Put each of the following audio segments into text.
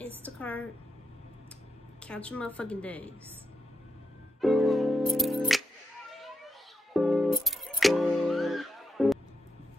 Instacart. Count your motherfucking days.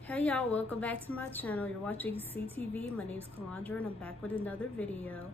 Hey y'all, welcome back to my channel. You're watching CTV. My name is Calandra and I'm back with another video.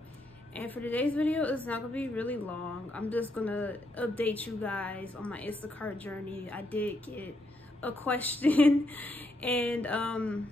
And for today's video, it's not gonna be really long. I'm just gonna update you guys on my Instacart journey. I did get a question and um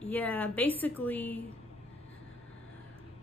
yeah, basically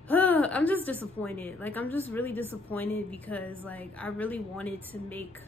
I'm just disappointed. Like, I'm just really disappointed because, like, I really wanted to make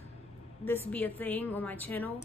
this be a thing on my channel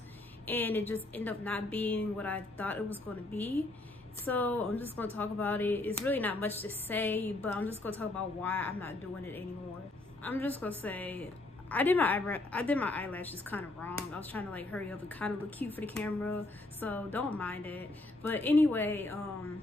and it just ended up not being what I thought it was going to be. So I'm just going to talk about it. It's really not much to say, but I'm just going to talk about why I'm not doing it anymore. I'm just going to say I did my eyebrow, I did my eyelashes kind of wrong. I was trying to like hurry up and kind of look cute for the camera, so don't mind it. But anyway, um,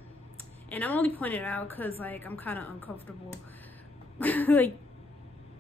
and I'm only pointing it out because like I'm kind of uncomfortable. Like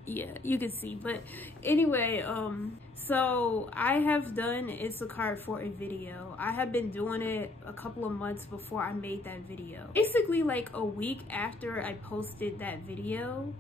yeah you can see. But anyway um so I have done Instacart for a video. I have been doing it a couple of months before I made that video. Basically like a week after I posted that video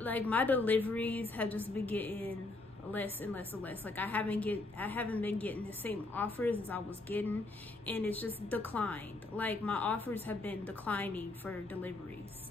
like my deliveries have just been getting less and less and less like i haven't get i haven't been getting the same offers as i was getting and it's just declined like my offers have been declining for deliveries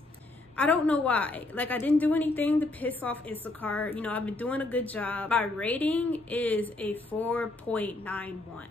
I don't know why. Like, I didn't do anything to piss off Instacart. You know, I've been doing a good job. My rating is a 4.91.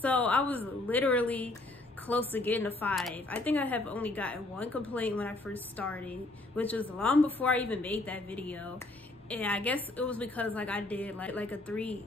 So, I was literally close to getting a 5. I think I have only gotten one complaint when I first started, which was long before I even made that video and I guess it was because like I did like like a three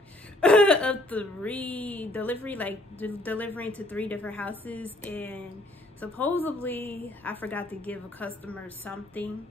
a three delivery like delivering to three different houses. And supposedly I forgot to give a customer something.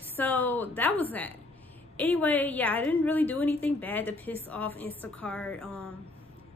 So that was that. Anyway yeah I didn't really do anything bad to piss off Instacart. Um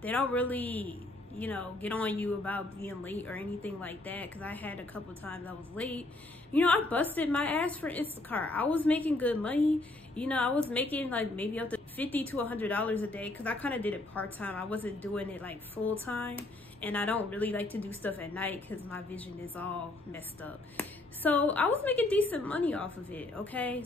they don't really you know get on you about being late or anything like that because I had a couple times I was late you know, I busted my ass for Instacart. I was making good money. You know, I was making like maybe up to 50 to $100 a day because I kind of did it part-time. I wasn't doing it like full-time. And I don't really like to do stuff at night because my vision is all messed up. So I was making decent money off of it, okay?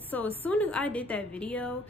So as soon as I did that video,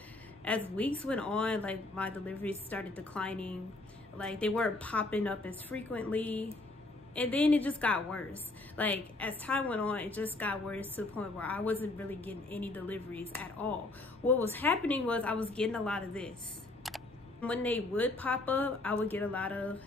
as weeks went on, like my deliveries started declining. Like they weren't popping up as frequently and then it just got worse. Like as time went on it just got worse to the point where i wasn't really getting any deliveries at all. What was happening was i was getting a lot of this. When they would pop up i would get a lot of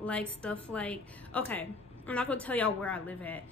like stuff like okay i'm not gonna tell y'all where i live at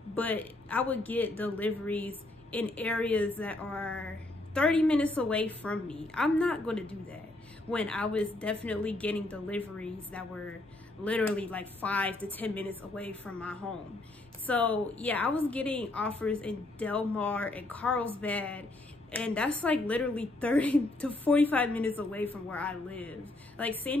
but i would get deliveries in areas that are 30 minutes away from me. I'm not gonna do that. When i was definitely getting deliveries that were literally like five to 10 minutes away from my home. So yeah, I was getting offers in Del Mar and Carlsbad and that's like literally 30 to 45 minutes away from where I live. Like San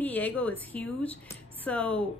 Diego is huge. So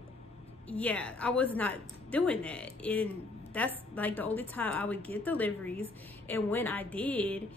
yeah, I was not doing that. And that's like the only time I would get deliveries. And when I did,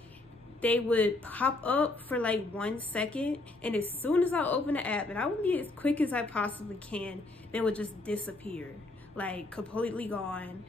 they would pop up for like one second and as soon as I open the app and I would be as quick as I possibly can they would just disappear like completely gone.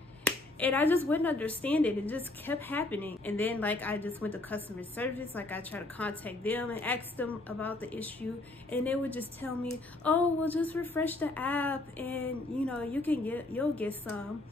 And I just wouldn't understand it. It just kept happening. And then like I just went to customer service. Like I tried to contact them and ask them about the issue. And they would just tell me oh well just refresh the app and you know you can get you'll get some.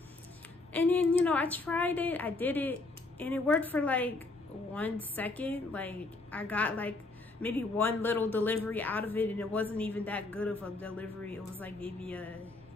And then you know I tried it. I did it. And it worked for like one second. Like I got like maybe one little delivery out of it and it wasn't even that good of a delivery. It was like maybe a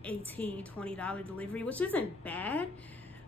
18 $20 delivery, which isn't bad.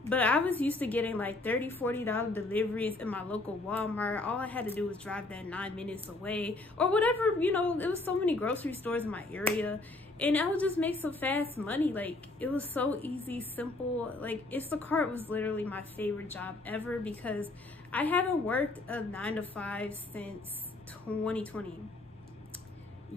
But I was used to getting like 30 $40 deliveries in my local Walmart. All I had to do was drive that nine minutes away or whatever, you know, there was so many grocery stores in my area and I would just make some fast money. Like it was so easy, simple. Like Instacart was literally my favorite job ever because I haven't worked a nine to five since 2020.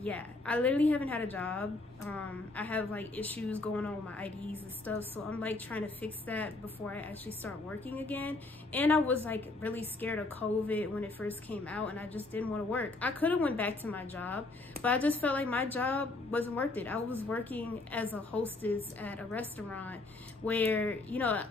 Yeah, I literally haven't had a job. Um, I have like issues going on with my IDs and stuff, so I'm like trying to fix that before I actually start working again. And I was like really scared of COVID when it first came out, and I just didn't want to work. I could have went back to my job, but I just felt like my job wasn't worth it. I was working as a hostess at a restaurant where you know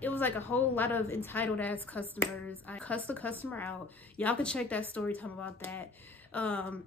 it was like a whole lot of entitled ass customers. I cussed the customer out. Y'all can check that story time about that. Um,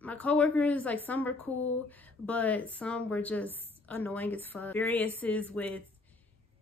my coworkers, like some were cool, but some were just annoying as fuck. Experiences with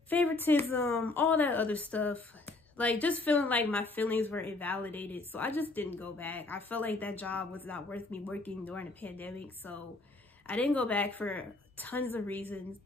favoritism, all that other stuff. Like just feeling like my feelings were invalidated. So I just didn't go back. I felt like that job was not worth me working during the pandemic. So I didn't go back for tons of reasons.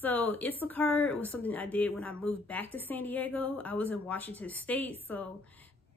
So Instacart was something I did when I moved back to San Diego. I was in Washington State, so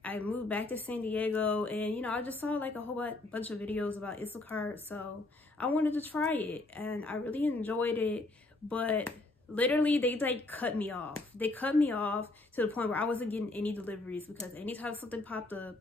I moved back to San Diego and, you know, I just saw like a whole bunch of videos about Instacart. So I wanted to try it and I really enjoyed it. But literally they like cut me off. They cut me off to the point where I wasn't getting any deliveries because anytime something popped up,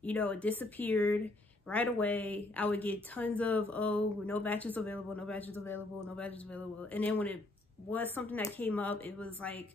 you know, it disappeared right away. I would get tons of, oh, no batches available, no batches available, no batches available. And then when it was something that came up, it was like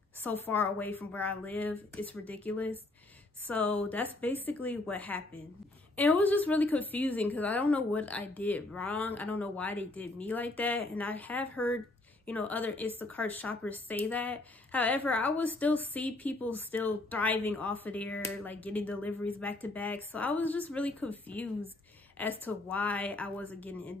so far away from where I live. It's ridiculous. So that's basically what happened. And it was just really confusing because I don't know what I did wrong. I don't know why they did me like that. And I have heard, you know, other Instacart shoppers say that. However, I would still see people still thriving off of there, like getting deliveries back to back. So I was just really confused as to why I wasn't getting any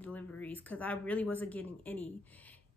deliveries because I really wasn't getting any.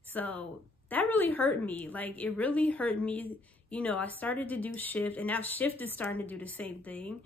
So that really hurt me. Like it really hurt me. You know, I started to do Shipt and now Shipt is starting to do the same thing.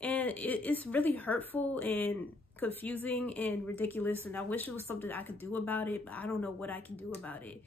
And it, it's really hurtful and confusing and ridiculous. And I wish it was something I could do about it, but I don't know what I can do about it.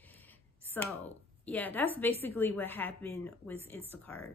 So yeah, that's basically what happened with Instacart.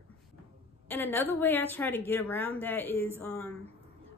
And another way I try to get around that is um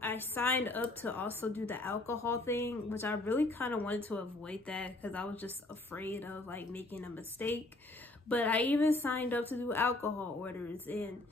I signed up to also do the alcohol thing, which I really kind of wanted to avoid that because I was just afraid of like making a mistake. But I even signed up to do alcohol orders and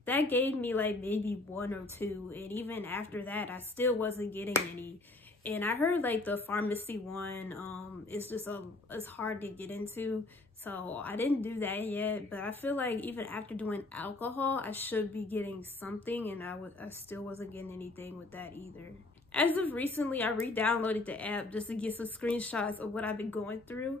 that gave me like maybe one or two. And even after that, I still wasn't getting any. And I heard like the pharmacy one um is just a it's hard to get into. So I didn't do that yet, but I feel like even after doing alcohol, I should be getting something and I was I still wasn't getting anything with that either. As of recently, I re-downloaded the app just to get some screenshots of what I've been going through.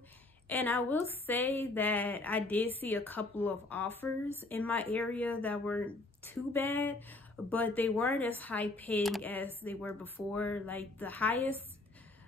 And I will say that I did see a couple of offers in my area that weren't too bad, but they weren't as high paying as they were before. Like the highest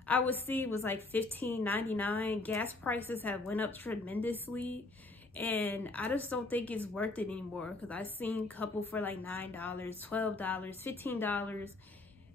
I would see was like $15.99. Gas prices have went up tremendously. And I just don't think it's worth it anymore because I've seen couple for like $9, $12, $15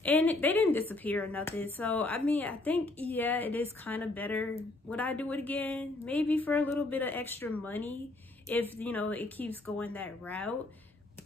and they didn't disappear or nothing. So, I mean, I think, yeah, it is kind of better. Would I do it again? Maybe for a little bit of extra money if, you know, it keeps going that route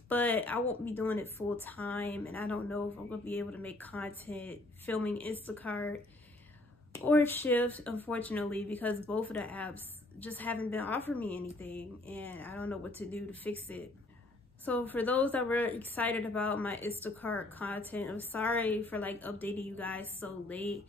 but I won't be doing it full time and I don't know if I'm gonna be able to make content filming Instacart or Shipt unfortunately because both of the apps just haven't been offering me anything and I don't know what to do to fix it. So for those that were excited about my Instacart content, I'm sorry for like updating you guys so late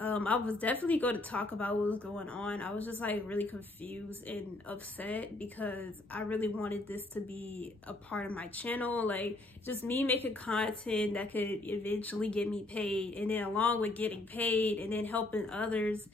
um, I was definitely going to talk about what was going on. I was just like really confused and upset because I really wanted this to be a part of my channel. Like just me making content that could eventually get me paid. And then along with getting paid and then helping others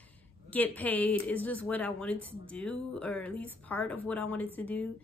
get paid is just what I wanted to do or at least part of what I wanted to do.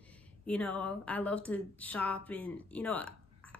You know, I love to shop and, you know,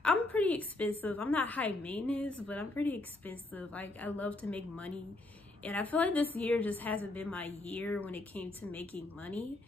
I'm pretty expensive. I'm not high maintenance, but I'm pretty expensive. Like I love to make money. And I feel like this year just hasn't been my year when it came to making money.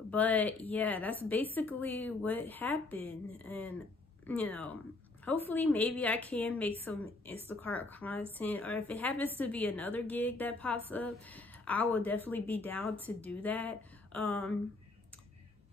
But yeah, that's basically what happened. And you know, hopefully maybe I can make some Instacart content or if it happens to be another gig that pops up, I will definitely be down to do that. Um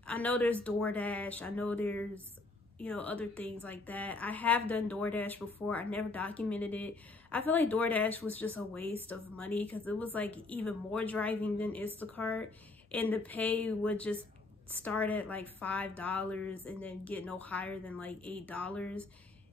I know there's DoorDash. I know there's you know, other things like that. I have done DoorDash before. I never documented it. I feel like DoorDash was just a waste of money because it was like even more driving than Instacart. And the pay would just start at like $5 and then get no higher than like $8.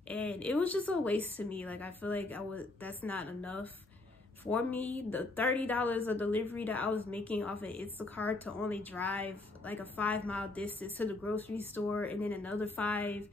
And it was just a waste to me. Like I feel like I was that's not enough for me. The $30 of delivery that I was making off of Instacart to only drive like a five mile distance to the grocery store and then another five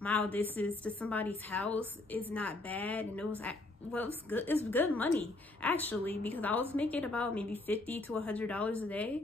mile distance to somebody's house is not bad and it was well it's good it's good money actually because i was making about maybe 50 to 100 dollars a day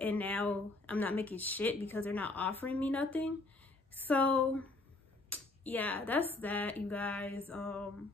and now I'm not making shit because they're not offering me nothing. So yeah, that's that, you guys. Um,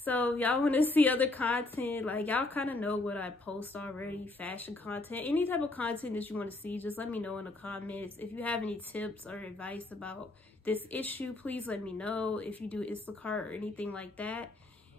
so y'all want to see other content, like y'all kind of know what I post already, fashion content, any type of content that you want to see, just let me know in the comments. If you have any tips or advice about this issue, please let me know if you do Instacart or anything like that.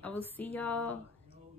I will see y'all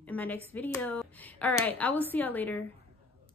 in my next video. All right, I will see y'all later.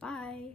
Bye.